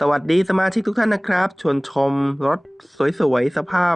สวัสดีสมาชิกทุกท่านนะครับชวนชมรถสวยๆ สภาพ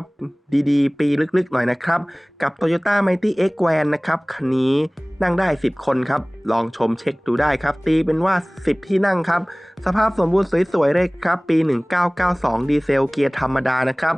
ดีๆ ปีลึกๆ หน่อยนะครับ กับ Toyota Mighty X Van นะครับ คันนี้นั่งได้ 10 คนครับ ลองชมเช็คดูได้ครับ ตีเป็นว่า 10 ที่นั่งครับ สภาพสมบูรณ์สวยๆ เลยครับ ปี 1992 ดีเซลเกียร์ธรรมดานะครับ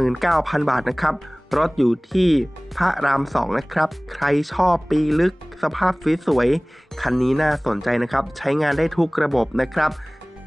59,000 บาทนะครับ รถอยู่ที่พระราม 2 นะครับ ใครชอบปีลึกสภาพสวยๆคันนี้น่าสนใจนะครับ ใช้งานได้ทุกระบบนะครับ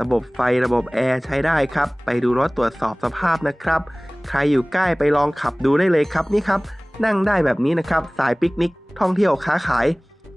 ระบบไฟระบบแอร์ใช้ได้ครับ ไปดูรถตรวจสอบสภาพนะครับ ใครอยู่ใกล้ไปลองขับดูได้เลยครับนี่ครับ นั่งได้แบบนี้นะครับ สายปิกนิกท่องเที่ยวค้าขาย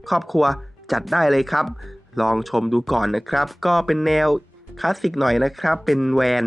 ครอบครัวจัดได้เลยครับ ลองชมดูก่อนนะครับ ก็เป็นแนวคลาสสิกหน่อยนะครับ เป็นแวน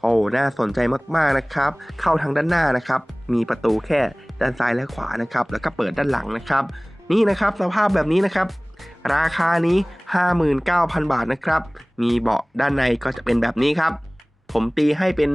โอ้น่าสนใจมากๆนะครับ เข้าทางด้านหน้านะครับ มีประตูแค่ด้านซ้ายและขวานะครับ แล้วก็เปิดด้านหลังนะครับ นี่นะครับสภาพแบบนี้นะครับ ราคานี้ 59,000 บาทนะครับ มีเบาะด้านในก็จะเป็นแบบนี้ครับ ผมตีให้เป็น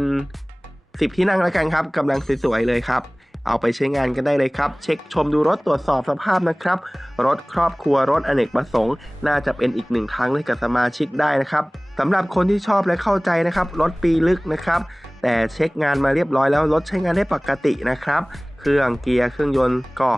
10 ที่นั่งแล้วกันครับกำลังสวยๆเลยครับ เอาไปใช้งานกันได้เลยครับ เช็คชมดูรถตรวจสอบสภาพนะครับ รถครอบครัวรถอเนกประสงค์ น่าจะเป็นอีกหนึ่งทางให้กับสมาชิกได้นะครับสำหรับคนที่ชอบและเข้าใจนะครับรถปีลึกนะครับ แต่เช็คงานมาเรียบร้อยแล้วรถใช้งานได้ปกตินะครับ เครื่องเกียร์เครื่องยนต์ก็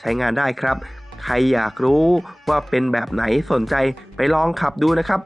ใช้งานได้ครับ ใครอยากรู้ว่าเป็นแบบไหนสนใจไปลองขับดูนะครับ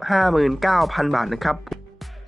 59,000 บาทนะครับ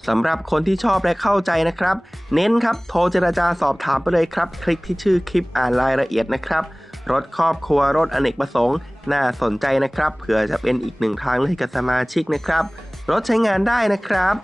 สำหรับคนที่ชอบและเข้าใจนะครับ เน้นครับโทรเจราจาสอบถามไปเลยครับ คลิกที่ชื่อคลิปอ่านรายละเอียดนะครับ รถครอบครัวรถอเนกประสงค์น่าสนใจนะครับเผื่อจะเป็นอีกหนึ่งทางเลือกให้กับสมาชิกนะครับ รถใช้งานได้นะครับ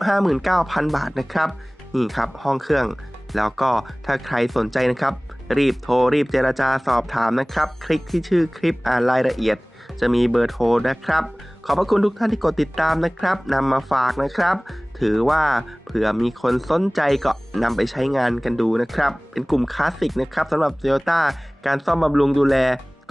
59,000 บาทนะครับนี่ครับห้องเครื่อง แล้วก็ถ้าใครสนใจนะครับ รีบโทรรีบเจราจาสอบถามนะครับ คลิกที่ชื่อคลิปอ่านรายละเอียด จะมีเบอร์โทรนะครับ ขอบพระคุณทุกท่านที่กดติดตามนะครับนำมาฝากนะครับ ถือว่าเผื่อมีคนสนใจก็นำไปใช้งานกันดูนะครับ เป็นกลุ่มคลาสสิกนะครับสำหรับ Toyota การซ่อมบำรุงดูแล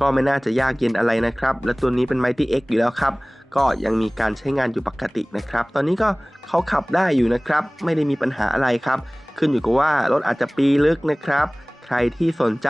ก็ไม่น่าจะยากเย็นอะไรนะครับ และตัวนี้เป็น Mighty X อยู่แล้วครับ ก็ยังมีการใช้งานอยู่ปกตินะครับ ตอนนี้ก็เขาขับได้อยู่นะครับ ไม่ได้มีปัญหาอะไรครับ ขึ้นอยู่กับว่ารถอาจจะปีลึกนะครับ ใครที่สนใจ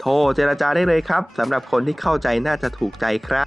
โทรเจราจาได้เลยครับสำหรับคนที่เข้าใจน่าจะถูกใจครับ